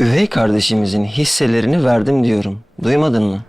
Üvey kardeşimizin hisselerini verdim diyorum. Duymadın mı?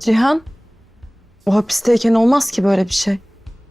Cihan, o hapisteyken olmaz ki böyle bir şey.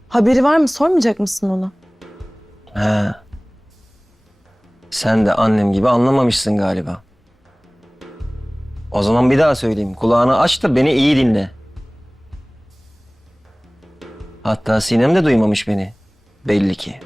Haberi var mı? Sormayacak mısın ona? He. Sen de annem gibi anlamamışsın galiba. O zaman bir daha söyleyeyim. Kulağını aç da beni iyi dinle. Hatta Sinem de duymamış beni. Belli ki.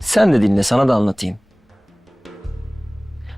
Sen de dinle sana da anlatayım.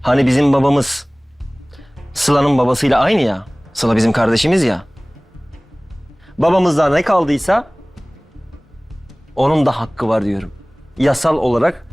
Hani bizim babamız Sıla'nın babasıyla aynı ya. Sıla bizim kardeşimiz ya. Babamızda ne kaldıysa onun da hakkı var diyorum. Yasal olarak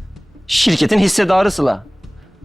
şirketin hissedarı Sıla.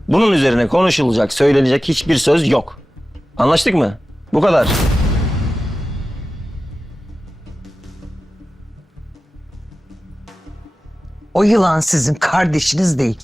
Bunun üzerine konuşulacak, söylenecek hiçbir söz yok. Anlaştık mı? Bu kadar. O yılan sizin kardeşiniz değil.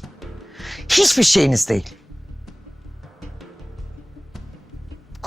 Hiçbir şeyiniz değil.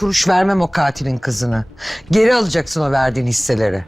Kuruş vermem o katilin kızını. Geri alacaksın o verdiğin hisseleri.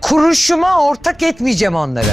Kuruşuma ortak etmeyeceğim onları.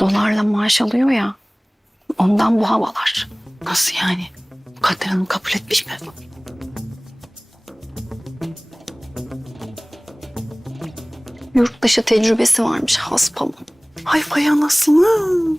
Dolarla maaş alıyor ya. Ondan bu havalar. Nasıl yani? Mukadder Hanım kabul etmiş mi? Yurt dışı tecrübesi varmış haspamın. Ay vay anasını.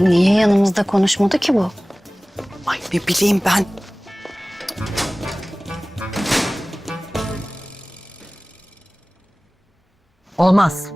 Niye yanımızda konuşmadı ki bu? Ay ne bileyim ben. Olmaz.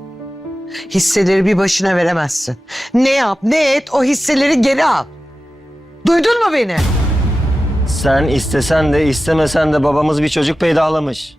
Hisseleri bir başına veremezsin. Ne yap ne et o hisseleri geri al. Duydun mu beni? Sen istesen de istemesen de babamız bir çocuk peydahlamış.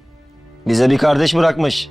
Bize bir kardeş bırakmış.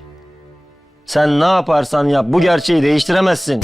Sen ne yaparsan yap bu gerçeği değiştiremezsin.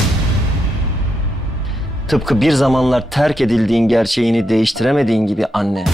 Tıpkı bir zamanlar terk edildiğin gerçeğini değiştiremediğin gibi anne.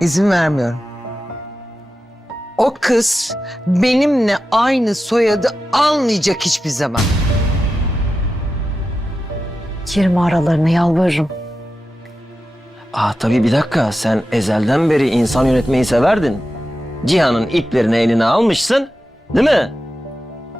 İzin vermiyorum. O kız benimle aynı soyadı almayacak hiçbir zaman. Girme aralarına yalvarırım. Aa tabii bir dakika sen ezelden beri insan yönetmeyi severdin. Cihan'ın iplerini eline almışsın değil mi?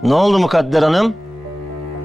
Ne oldu Mukadder Hanım?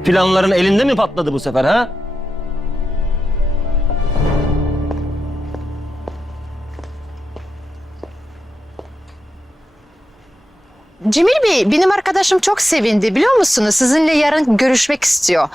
Planların elinde mi patladı bu sefer ha? Cemil Bey, benim arkadaşım çok sevindi biliyor musunuz? Sizinle yarın görüşmek istiyor.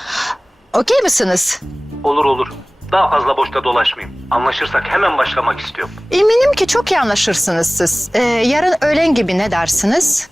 Okey misiniz? Olur olur. Daha fazla boşta dolaşmayayım. Anlaşırsak hemen başlamak istiyorum. Eminim ki çok iyi anlaşırsınız siz. Ee, yarın öğlen gibi ne dersiniz?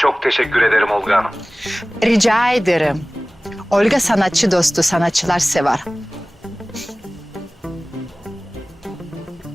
Çok teşekkür ederim Olga Hanım. Rica ederim. Olga sanatçı dostu, sanatçılar sever.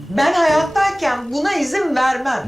Ben hayattayken buna izin vermem.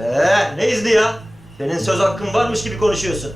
Ee, ne izni ya? Senin söz hakkın varmış gibi konuşuyorsun.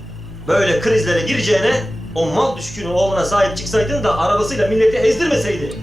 Böyle krizlere gireceğine o mal düşkünü oğluna sahip çıksaydın da arabasıyla milleti ezdirmeseydi.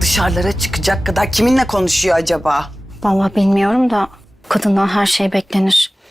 Dışarılara çıkacak kadar kiminle konuşuyor acaba? Vallahi bilmiyorum da kadından her şey beklenir.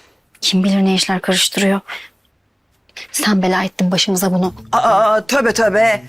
Kim bilir ne işler karıştırıyor. Sen bela ettin başımıza bunu. Aa tövbe tövbe.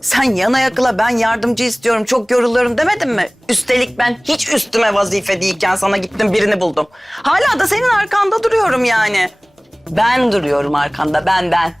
Sen yana yakıla ben yardımcı istiyorum çok yoruluyorum demedin mi? Üstelik ben hiç üstüme vazife değilken sana gittim birini buldum. Hala da senin arkanda duruyorum yani. Ben duruyorum arkanda ben ben.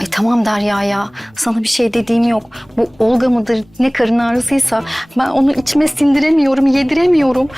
Ay tamam Derya ya. Sana bir şey dediğim yok. Bu Olga mıdır ne karın ağrısıysa ben onu içime sindiremiyorum, yediremiyorum.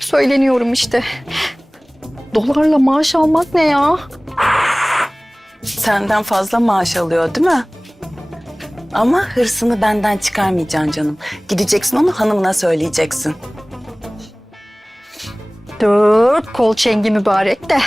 Söyleniyorum işte. Dolarla maaş almak ne ya? Senden fazla maaş alıyor değil mi? Ama hırsını benden çıkarmayacaksın canım. Gideceksin onu hanımına söyleyeceksin. Dört kol çengi mübarek de.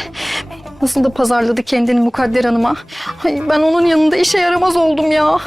Nasıl da pazarladı kendini Mukadder Hanım'a. Ay ben onun yanında işe yaramaz oldum ya.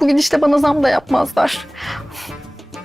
Bugün işte bana zam da yapmazlar.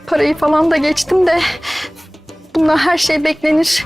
Parayı falan da geçtim de Bundan her şey beklenir.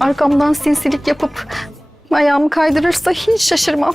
Arkamdan sinsilik yapıp ayağımı kaydırırsa hiç şaşırmam.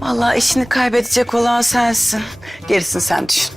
Vallahi işini kaybedecek olan sensin. Gerisini sen düşün.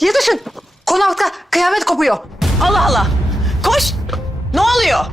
Yetişin. Konakta kıyamet kopuyor. Allah Allah. Koş. Ne oluyor?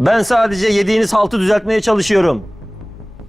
Ben sadece yediğiniz haltı düzeltmeye çalışıyorum.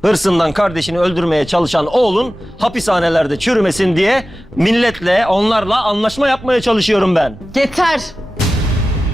Hırsından kardeşini öldürmeye çalışan oğlun hapishanelerde çürümesin diye milletle, onlarla anlaşma yapmaya çalışıyorum ben. Yeter.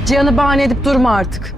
Cihan'ı bahane edip durma artık.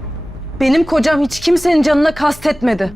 Benim kocam hiç kimsenin canına kastetmedi.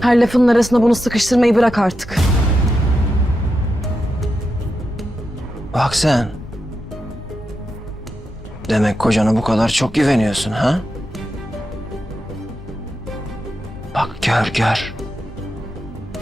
Her lafının arasında bunu sıkıştırmayı bırak artık. Bak sen. Demek kocana bu kadar çok güveniyorsun ha? Gör gör.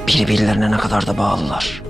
Birbirlerine ne kadar da bağlılar.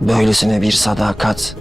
Böylesine bir sadakat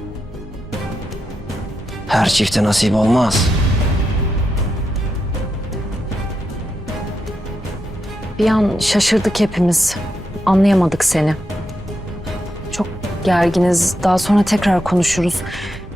her çifte nasip olmaz. Bir an şaşırdık hepimiz. Anlayamadık seni. Çok gerginiz. Daha sonra tekrar konuşuruz.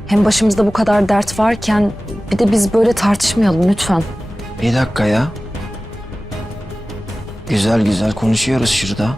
Hem başımızda bu kadar dert varken bir de biz böyle tartışmayalım lütfen. Bir dakika ya. Güzel güzel konuşuyoruz şurada.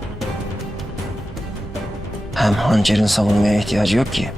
Hem hançerin savunmaya ihtiyacı yok ki.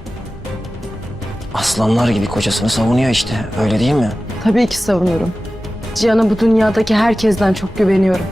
Aslanlar gibi kocasını savunuyor işte. Öyle değil mi? Tabii ki savunuyorum. Cihan'a bu dünyadaki herkesten çok güveniyorum.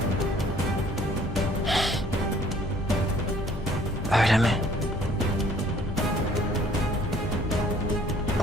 Öyle mi?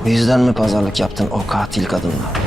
Bu yüzden mi pazarlık yaptın o katil kadınla?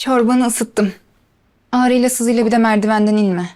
Çorbanı ısıttım. Ağrıyla sızıyla bir de merdivenden inme.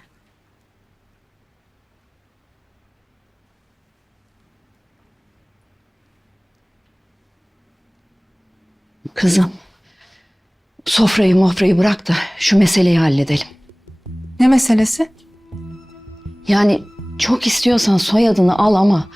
Kızım, sofrayı mofrayı bırak da şu meseleyi halledelim. Ne meselesi? Yani çok istiyorsan soyadını al ama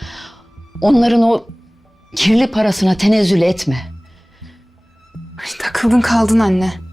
onların o kirli parasına tenezzül etme. Ay, takıldın kaldın anne.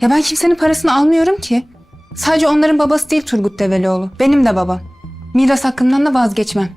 Ya ben kimsenin parasını almıyorum ki. Sadece onların babası değil Turgut Develioğlu. Benim de babam. Miras hakkından da vazgeçmem.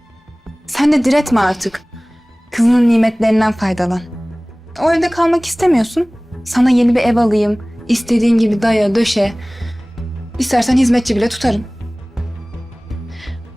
Sen de diretme artık. Kızının nimetlerinden faydalan. O evde kalmak istemiyorsun. Sana yeni bir ev alayım. İstediğin gibi daya, döşe. İstersen hizmetçi bile tutarım.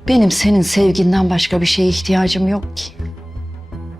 Benim senin sevginden başka bir şeye ihtiyacım yok ki.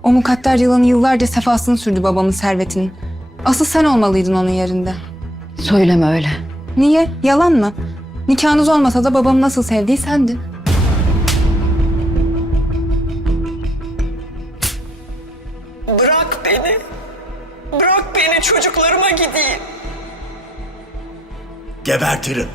O mukadder yılanı yıllarca sefasını sürdü babamın servetinin. Asıl sen olmalıydın onun yerinde. Söyleme öyle. Niye? Yalan mı? Nikahınız olmasa da babamı nasıl sevdiği sendin. Bırak beni. Bırak beni çocuklarıma gideyim. Gebertirim.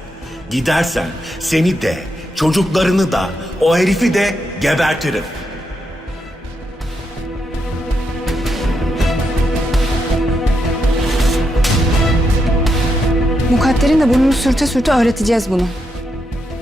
Gidersen seni de, çocuklarını da, o herifi de gebertirim. Mukadder'in de burnunu sürte sürte öğreteceğiz bunu.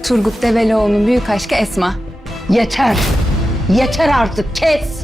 Turgut Develioğlu'nun büyük aşkı Esma. Yeter. Yeter artık kes.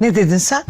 Ne dedin sen?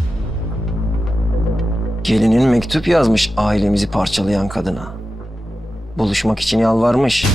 Gelinin mektup yazmış ailemizi parçalayan kadına. Buluşmak için yalvarmış.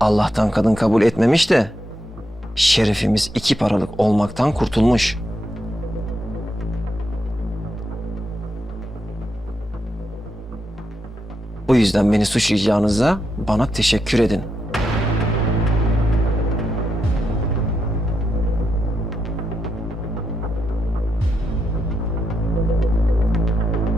Allah'tan kadın kabul etmemiş de şerefimiz iki paralık olmaktan kurtulmuş. Bu yüzden beni suçlayacağınıza bana teşekkür edin.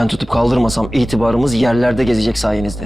Ben tutup kaldırmasam itibarımız yerlerde gezecek sayenizde.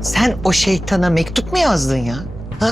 Sen o şeytana mektup mu yazdın ya? Ha?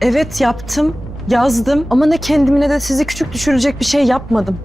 Evet yaptım, yazdım ama ne kendimi ne de sizi küçük düşürecek bir şey yapmadım.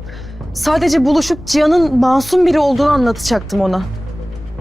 Sadece buluşup Cihan'ın masum biri olduğunu anlatacaktım ona.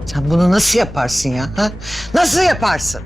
Sen bunu nasıl yaparsın ya? Ha? Nasıl yaparsın?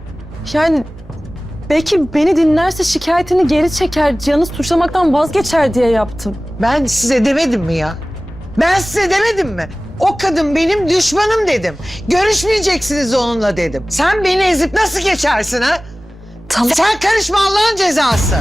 Yani belki beni dinlerse şikayetini geri çeker, Cihan'ı suçlamaktan vazgeçer diye yaptım. Ben size demedim mi ya? Ben size demedim mi? O kadın benim düşmanım dedim. Görüşmeyeceksiniz onunla dedim. Sen beni ezip nasıl geçersin ha? Tamam. Sen karışma Allah'ın cezası.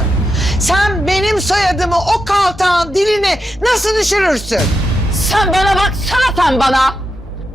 Sen benim soyadımı o kaltağın diline nasıl düşürürsün? Sen bana baksana sen bana.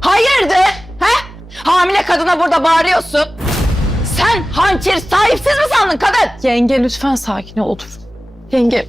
Hayırdır? He? Hamile kadına burada bağırıyorsun. Sen hançer sahipsiz mi sandın kadın? Yenge lütfen sakin ol otur. Yenge